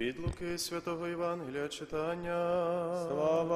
Від Луки Святого Євангелія читання. Слава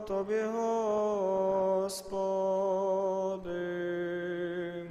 тобі, Господи.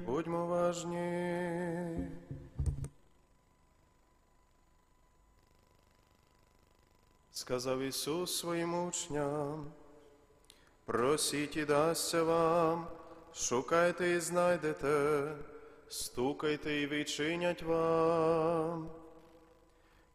Будьмо уважні. Сказав Ісус своїм учням, просіть і дасться вам, шукайте і знайдете, стукайте і відчинять вам.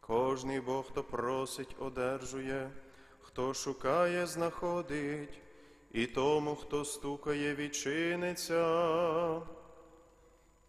Кожний Бог, хто просить, одержує, хто шукає, знаходить, і тому, хто стукає, відчиниться.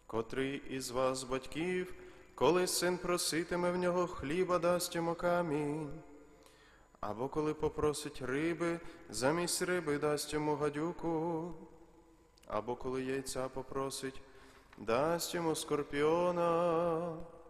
Котрий із вас, батьків, коли син проситиме в нього хліба, дасть йому камінь, або коли попросить риби, замість риби дасть йому гадюку, або коли яйця попросить, дасть йому скорпіона.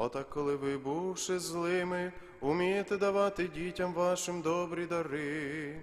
Отак, коли ви, бувши злими, умієте давати дітям вашим добрі дари,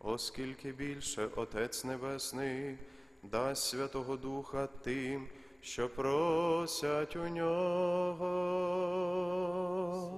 оскільки більше Отець Небесний дасть Святого Духа тим, що просять у нього.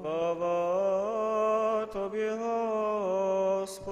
Слава тобі, Господи.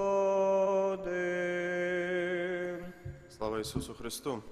Слава Ісусу Христу!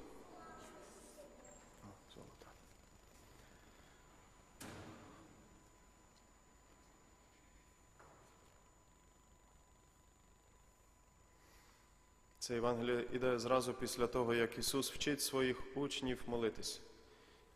Це Євангеліє іде зразу після того, як Ісус вчить своїх учнів молитись.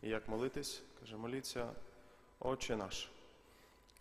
І як молитись? Каже, моліться, Отче наш,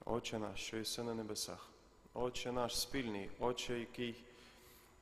Отче наш, що єси на небесах, Отче наш спільний, Отче, який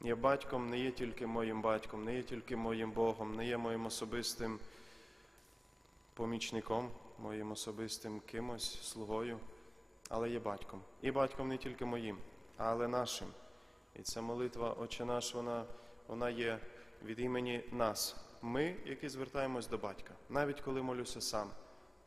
є батьком, не є тільки моїм батьком, не є тільки моїм Богом, не є моїм особистим помічником, моїм особистим кимось, слугою, але є батьком. І батьком не тільки моїм, але нашим. І ця молитва, Отче наш, вона, вона є від імені нас. Ми, які звертаємось до батька. Навіть коли молюся сам,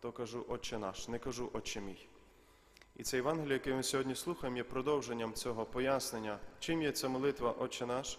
то кажу Отче наш, не кажу Отче мій. І це Євангеліє, яке ми сьогодні слухаємо, є продовженням цього пояснення, чим є ця молитва Отче наш.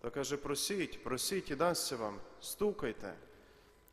То каже, просіть, просіть і дасться вам, стукайте,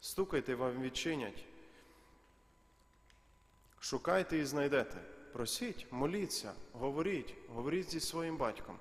стукайте, вам відчинять. Шукайте і знайдете. Просіть, моліться, говоріть, говоріть зі своїм батьком.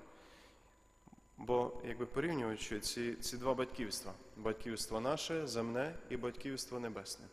Бо, якби порівнюючи ці, ці два батьківства: батьківство наше, земне і батьківство небесне.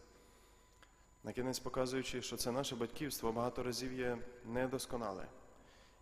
На кінець показуючи, що це наше батьківство багато разів є недосконале,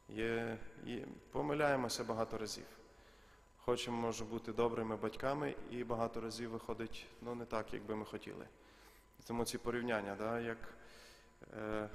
є, є, помиляємося багато разів. Хочемо, може, бути добрими батьками, і багато разів виходить ну, не так, як би ми хотіли. Тому ці порівняння, да, як, е,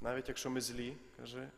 навіть якщо ми злі, каже,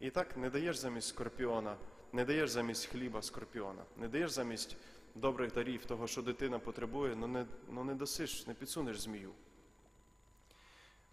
і так не даєш замість скорпіона, даєш замість хліба скорпіона, не даєш замість добрих дарів того, що дитина потребує, ну не, ну не досиш, не підсунеш змію.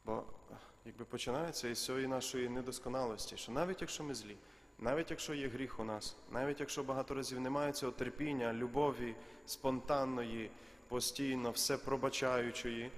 Бо якби починається із цієї нашої недосконалості, що навіть якщо ми злі, навіть якщо є гріх у нас, навіть якщо багато разів немає цього терпіння, любові, спонтанної, постійно, все пробачаючої,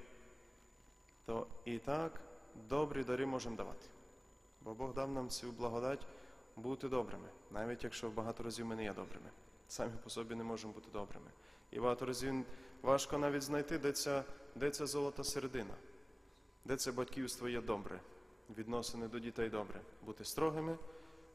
то і так добрі дари можемо давати. Бо Бог дав нам цю благодать бути добрими, навіть якщо багато разів ми не є добрими. Самі по собі не можемо бути добрими. І багато разів важко навіть знайти, де ця, де ця золота середина. Де це батьківство є добре, відносини до дітей добре, бути строгими,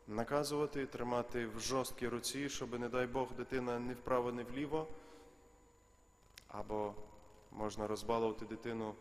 наказувати, тримати в жорсткій руці, щоб, не дай Бог, дитина не вправо, не вліво, або можна розбалувати дитину,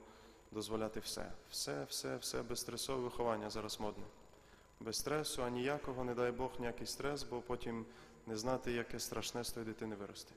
дозволяти все. Все, все, все безстресове виховання зараз модне. Без стресу, а ніякого, не дай Бог, ніякий стрес, бо потім не знати, яке страшне з тої дитини виросте.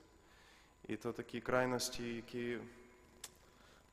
І то такі крайності, які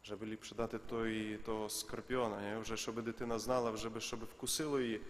вже би ліпше дати той, того скорпіона, не? вже щоб дитина знала, вже би щоб вкусило її.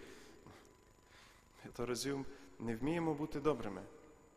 То разів не вміємо бути добрими,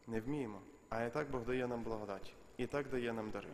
не вміємо. А і так Бог дає нам благодать, і так дає нам дари.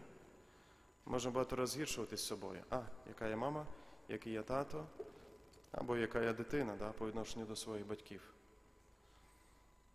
Можемо багато розгіршувати з собою. А, яка я мама, який я тато, або яка я дитина да, по відношенню до своїх батьків.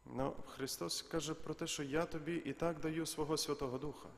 Ну, Христос каже про те, що я тобі і так даю свого Святого Духа.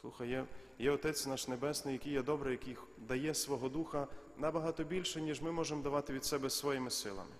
Слухай, є, є Отець наш Небесний, який є добрий, який дає свого Духа набагато більше, ніж ми можемо давати від себе своїми силами.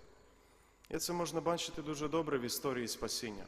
І це можна бачити дуже добре в історії спасіння.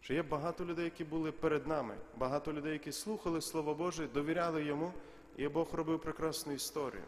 Що є багато людей, які були перед нами, багато людей, які слухали Слово Боже, довіряли йому, і Бог робив прекрасну історію.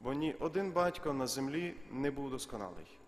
Бо ні один батько на землі не був досконалий.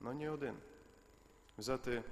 Ну ні один. Взяти,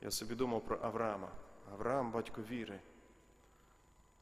я собі думав про Авраама. Авраам батько віри.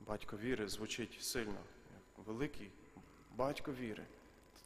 Батько віри звучить сильно. Великий батько віри.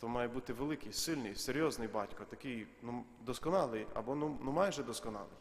То має бути великий, сильний, серйозний батько, такий ну, досконалий або ну, ну майже досконалий.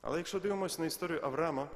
Але якщо дивимося на історію Авраама,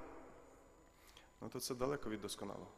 ну то це далеко від досконалого.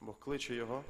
Бог кличе його,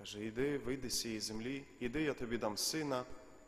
каже: Іди, вийди з цієї землі, іди, я тобі дам сина,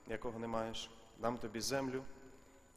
якого не маєш, дам тобі землю.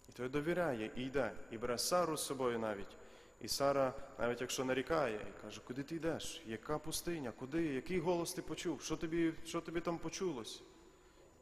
І той довіряє і йде, і бере Сару з собою навіть. І Сара, навіть якщо нарікає, і каже, куди ти йдеш? Яка пустиня? Куди? Який голос ти почув? Що тобі, що тобі там почулось?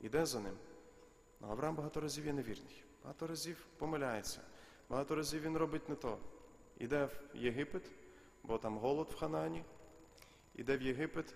Іде за ним. Ну, Авраам багато разів є невірний, багато разів помиляється, багато разів він робить не то. Іде в Єгипет, бо там голод в Ханані, іде в Єгипет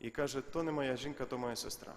і каже, то не моя жінка, то моя сестра.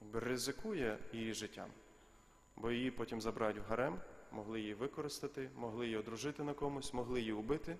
Якби ризикує її життям, бо її потім забирають в гарем, могли її використати, могли її одружити на комусь, могли її убити,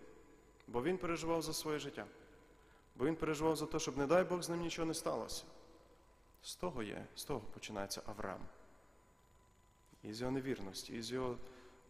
бо він переживав за своє життя. Бо він переживав за те, щоб, не дай Бог, з ним нічого не сталося. З того є, з того починається Авраам. Із його невірності, із його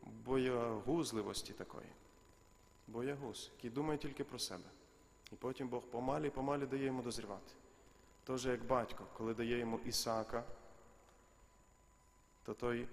боягузливості такої. Боягуз, який думає тільки про себе. І потім Бог помалі, помалі дає йому дозрівати. Тож як батько, коли дає йому Ісаака, то той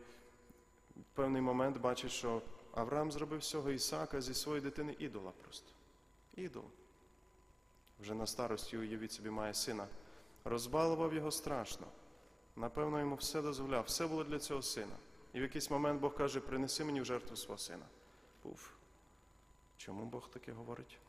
певний момент бачить, що Авраам зробив з Ісаака зі своєї дитини ідола просто. Ідол. Вже на старості, уявіть собі, має сина. Розбалував його страшно. Напевно, йому все дозволяв, все було для цього сина. І в якийсь момент Бог каже, принеси мені в жертву свого сина. Пуф. Чому Бог таке говорить?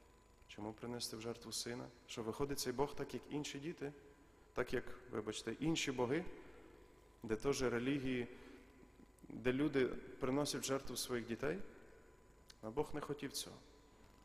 Чому принести в жертву сина? Що виходить цей Бог так, як інші діти, так як, вибачте, інші боги, де теж релігії, де люди приносять в жертву своїх дітей, а Бог не хотів цього.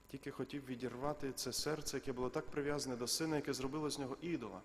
Тільки хотів відірвати це серце, яке було так прив'язане до сина, яке зробило з нього ідола.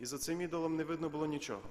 І за цим ідолом не видно було нічого.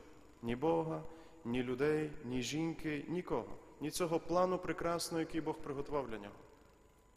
Ні Бога, ні людей, ні жінки, нікого. Ні цього плану прекрасного, який Бог приготував для нього.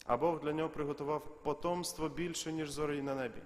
А Бог для нього приготував потомство більше, ніж зорі на небі.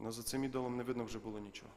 Але за цим ідолом не видно вже було нічого.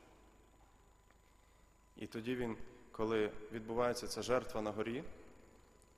І тоді він, коли відбувається ця жертва на горі,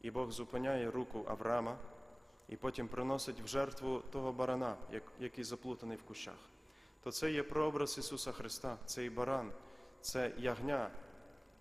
і Бог зупиняє руку Авраама, і потім приносить в жертву того барана, який заплутаний в кущах, то це є прообраз Ісуса Христа, цей баран, це ягня,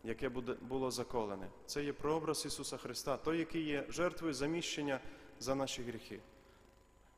яке було заколене. Це є прообраз Ісуса Христа, той, який є жертвою заміщення за наші гріхи.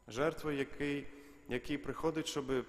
Жертвою, який, який приходить, щоб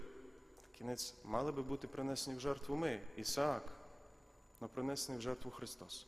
кінець мали би бути принесені в жертву ми, Ісаак, але принесений в жертву Христос.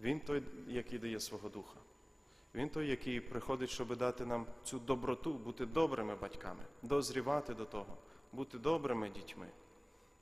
Він той, який дає свого духа. Він той, який приходить, щоб дати нам цю доброту, бути добрими батьками, дозрівати до того, бути добрими дітьми,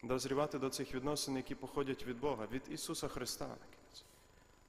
дозрівати до цих відносин, які походять від Бога, від Ісуса Христа. кінець.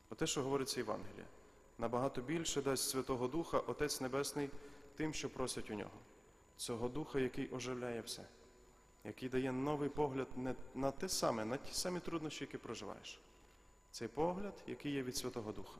Оте, що говориться Євангеліє, набагато більше дасть Святого Духа Отець Небесний тим, що просять у нього. Цього Духа, який оживляє все, який дає новий погляд не на те саме, на ті самі труднощі, які проживаєш. Цей погляд, який є від Святого Духа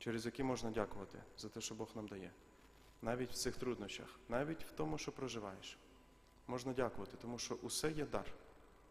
через які можна дякувати за те, що Бог нам дає. Навіть в цих труднощах, навіть в тому, що проживаєш. Можна дякувати, тому що усе є дар.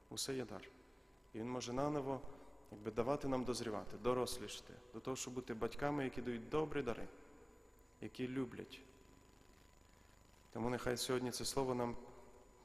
Усе є дар. І Він може наново якби, давати нам дозрівати, дорослішати, до того, щоб бути батьками, які дають добрі дари, які люблять. Тому нехай сьогодні це слово нам,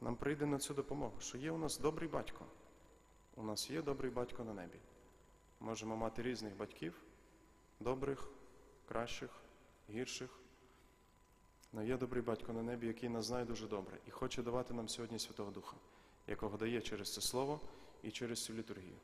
нам прийде на цю допомогу, що є у нас добрий батько. У нас є добрий батько на небі. Можемо мати різних батьків, добрих, кращих, гірших. Але є добрий батько на небі, який нас знає дуже добре і хоче давати нам сьогодні Святого Духа, якого дає через це слово і через цю літургію.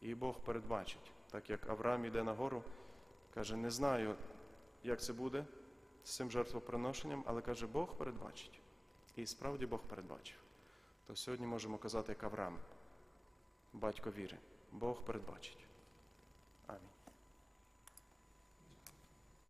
І Бог передбачить, так як Авраам йде на гору, каже, не знаю, як це буде з цим жертвоприношенням, але каже, Бог передбачить. І справді Бог передбачив. То сьогодні можемо казати, як Авраам, батько віри, Бог передбачить.